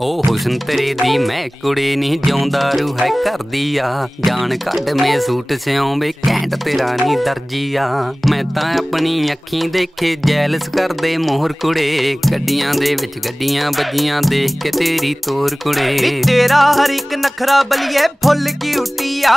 ਉਹ ਹੁਸਨ ਤੇਰੇ ਦੀ ਮੈਂ ਕੁੜੇ ਨਹੀਂ ਜਿਉਂਦਾ ਰੂ ਹੈ ਕਰਦੀ ਆ। ਜਾਨ ਕੱਢ ਮੇ ਸੂਟ ਸਿਉਂਵੇ, ਘੈਂਟ ਤੇਰਾ ਨਹੀਂ ਦਰਜੀ ਆ। ਮੈਂ ਤਾਂ ਆਪਣੀ ਅੱਖੀਂ ਦੇਖੇ, ਜੈਲਸ ਕਰਦੇ ਮੋਹਰ ਕੁੜੇ। ਗੱਡੀਆਂ ਦੇ ਵਿੱਚ ਗੱਡੀਆਂ ਵੱਜੀਆਂ ਦੇਖ ਕੇ ਤੇਰੀ ਤੋਰ ਕੁੜੇ। ਤੇਰਾ ਹਰ ਇੱਕ ਨਖਰਾ ਬਲੀਏ ਫੁੱਲ ਕੀ ਉਟੀਆ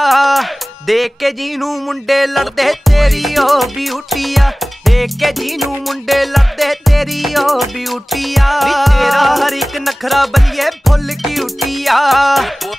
ਦੇਖ ਕੇ ਜੀ ਨੂੰ ਮੁੰਡੇ ਲੜਦੇ, ਤੇਰੀ ਓ ਬਿਊਟੀ ਆ। ਦੇਖ ਕੇ ਜੀ ਨੂੰ ਮੁੰਡੇ ਲੜਦੇ, ਤੇਰੀ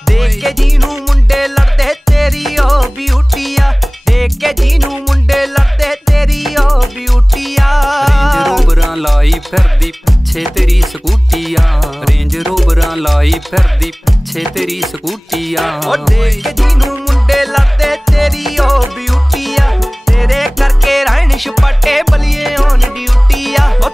ਦੇਖ ਕੇ ਜੀ ਨੂੰ ਮੁੰਡੇ ਲੜਦੇ ਤੇਰੀ ਓ ਬਿਊਟੀ ਆ। ਦੇਖ ਕੇ ਜੀ ਨੂੰ ਮੁੰਡੇ ਲੜਦੇ ਤੇਰੀ ਓ ਬਿਊਟੀ ਆ। ਰੇਂਜ ਰੋਵਰਾਂ ਲਾਈ ਫਿਰਦੀ ਪਿੱਛੇ ਤੇਰੀ ਸਕੂਟੀ ਆ। ਰੇਂਜ ਰੋਵਰਾਂ ਲਾਈ ਫਿਰਦੀ ਪਿੱਛੇ ਤੇਰੀ ਸਕੂਟੀ ਆ। ਦੇਖ ਕੇ ਜੀ ਨੂੰ ਮੁੰਡੇ ਲੜਦੇ ਤੇਰੀ ਓ ਬਿਊਟੀ ਆ। ਤੇਰੇ ਕਰਕੇ ਰਹਿਣ ਛਪਟੇ ਬਲੀਏ ਔਨ ਡਿਊਟੀ ਆ।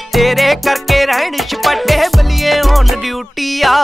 ਤੇਰੇ ਕਰਕੇ ਰਹਿਣ ਛਪਟੇ ਬਲੀਏ ਔਨ ਡਿਊਟੀ ਆ।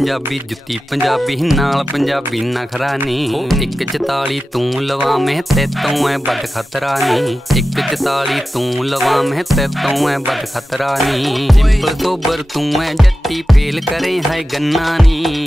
ਪੰਜਾਬੀ ਜੁੱਤੀ ਪੰਜਾਬੀ ਨਾਲ ਪੰਜਾਬੀ ਨਖਰਾ ਨੀ ਇੱਕ 44 ਤੂੰ ਮੈਂ ਤੇ ਤੂੰ ਐ ਵੱਡ ਖਤਰਾ ਨੀ ਇੱਕ 44 ਤੂੰ ਮੈਂ ਤੇ ਤੂੰ ਐ ਵੱਡ ਖਤਰਾ ਨੀ ਸਿੰਪਲ ਸੋਬਰ ਤੂੰ ਐ ਜੱਟੀ ਫੇਲ ਕਰੇ ਹੈ ਗੰਨਾ ਨੀ।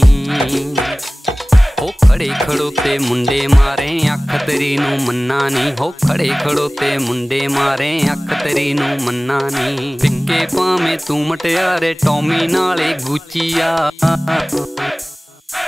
ਹੋ ਖੜੇ ਖੜੋਤੇ ਮੁੰਡੇ ਮਾਰੇ, ਅੱਖ ਤੇਰੀ ਨੂੰ ਮੰਨਾ ਨਹੀਂ ਹੋ ਖੜੇ ਖੜੋਤੇ ਮੁੰਡੇ ਮਾਰੇ, ਅੱਖ ਤੇਰੀ ਨੂੰ ਮੰਨਾ ਨਹੀਂ ਫਿੱਕੇ ਪਾਵੇਂ ਤੂੰ ਮਟਿਆਰੇ, ਟੌਮੀ ਨਾਲੇ ਗੁੱਚੀਆ।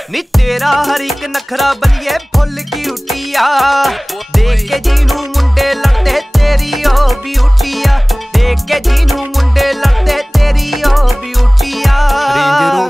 ਨੀ ਤੇਰਾ ਹਰ ਇੱਕ ਨਖਰਾ ਬਲੀਏ ਫੁੱਲ ਕੀ ਉਟੀਆ ਦੇਖ ਕੇ ਜੀ ਨੂੰ ਮੁੰਡੇ ਲੜਦੇ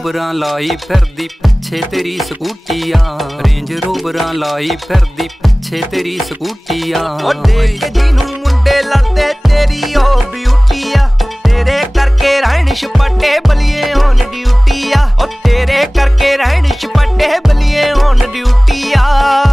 ਰੋਵਰਾਂ ਲਾਈ ਫਿਰਦੀ ਪਿੱਛੇ ਤੇਰੀ ਸਕੂਟੀ ਆ ਰੇਂਜ ਰੋਵਰਾਂ ਲਾਈ ਫਿਰਦੀ ਪਿੱਛੇ ਤੇਰੀ ਸਕੂਟੀ ਆ ਓ ਦੇਖ ਕੇ ਜੀ ਮੁੰਡੇ ਲੜਦੇ ਤੇਰੀ ਉਹ ਬਿਊਟੀ ਆ। ਤੇਰੇ ਕਰਕੇ ਰਹਿਣ ਛਪਟੇ ਬਲੀਏ ਹੋਣ ਡਿਊਟੀ ਆ। ਓ ਤੇਰੇ ਕਰਕੇ ਰਹਿਣ ਛਪਟੇ ਬਲੀਏ ਹੋਣ ਡਿਊਟੀ ਆ।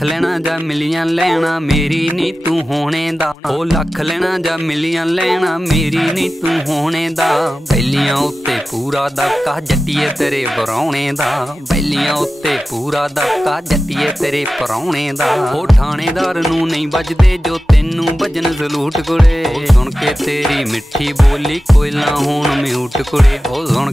ਲੱਖ ਲੈਣਾ ਜਾਂ ਮਿਲੀਆਂ ਲੈਣਾ, ਮੇਰੀ ਨਹੀਂ ਤੂੰ ਹੋਣੇ ਦਾ। ਉਹ ਲੱਖ ਲੈਣਾ ਜਾਂ ਮਿਲੀਆਂ ਲੈਣਾ, ਮੇਰੀ ਨਹੀਂ ਤੂੰ ਹੋਣੇ ਦਾ। ਬੈਲੀਆਂ ਉੱਤੇ ਪੂਰਾ ਦਬਕਾ, ਜੱਟੀਏ ਤੇਰੇ ਬਰੌਣੇ ਦਾ। ਬੈਲੀਆਂ ਉੱਤੇ ਪੂਰਾ ਦਬਕਾ, ਜੱਟੀਏ ਤੇਰੇ ਪਰੌਣੇ ਦਾ। ਉਹ ਥਾਣੇਦਾਰ ਨੂੰ ਨਹੀਂ ਵੱਜਦੇ ਜੋ ਤੈਨੂੰ ਭਜਨ ਜ਼ਲੂਟ ਕੁੜੇ ਉਹ ਸੁਣ ਕੇ ਤੇਰੀ ਮਿੱਠੀ ਬੋਲੀ ਕੋਇਲਾ ਹੋਣ ਮਿਊਟ ਕੁੜੇ ਉਹ ਸੁਣ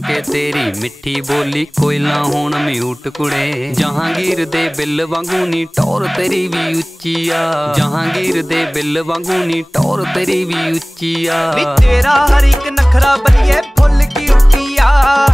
ਕੇ ਤੇਰੀ ਮਿੱਠੀ ਬੋਲੀ ਕੋਇਲਾ ਹੋਣ ਮਿਊਟ ਕੁੜੇ ਜਹਾਂਗੀਰ ਦੇ ਬਿੱਲ ਵਾਂਗੂ ਨੀ ਟੌਰ ਤੇਰੀ ਵੀ ਉੱਚੀ ਆ। ਜਹਾਂਗੀਰ ਦੇ ਬਿੱਲ ਵਾਂਗੂ ਨੀ ਟੌਰ ਤੇਰੀ ਵੀ ਉੱਚੀ ਆ। ਵੀ ਤੇਰਾ ਹਰ ਇੱਕ ਨਖਰਾ ਬਲੀਏ ਫੁੱਲ ਕੀ ਉੱਟੀ ਆ।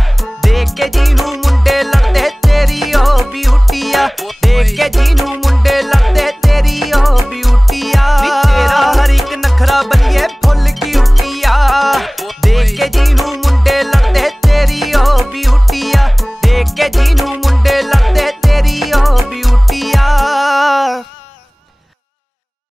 ਦੇਖ ਕੇ ਜੀ ਨੂੰ ਮੁੰਡੇ ਲੜਦੇ ਤੇਰੀ ਉਹ ਵੀ ਉੱਟੀ ਆ। ਦੇਖ ਕੇ ਜੀ ਨੂੰ ਮੁੰਡੇ ਲੜਦੇ ਤੇਰੀ ਉਹ ਵੀ ਉੱਟੀ ਆ। ਵੀ ਤੇਰਾ ਹਰ ਇੱਕ ਨਖਰਾ ਬਲੀਏ ਫੁੱਲ ਕੀ ਉੱਟੀ ਆ। ਦੇਖ ਕੇ ਜੀ ਨੂੰ ਮੁੰਡੇ ਲੜਦੇ ਤੇਰੀ ਉਹ ਵੀ ਉੱਟੀ ਆ। ਦੇਖ ਕੇ ਜੀ ਨੂੰ ਮੁੰਡੇ ਲੜਦੇ